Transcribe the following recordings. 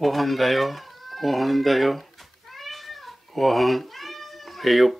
ご飯だよ。ご飯だよ。ご飯。へよ。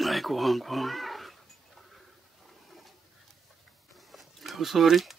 はい、ご飯ご飯。お座り。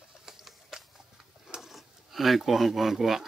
はい、ご飯ご飯ご飯。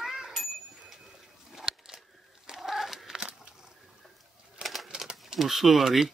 お座り。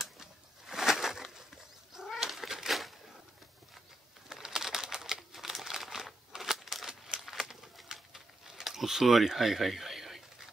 お座り。はいはいはいはい。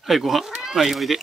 はい、ご飯。はい、おいで。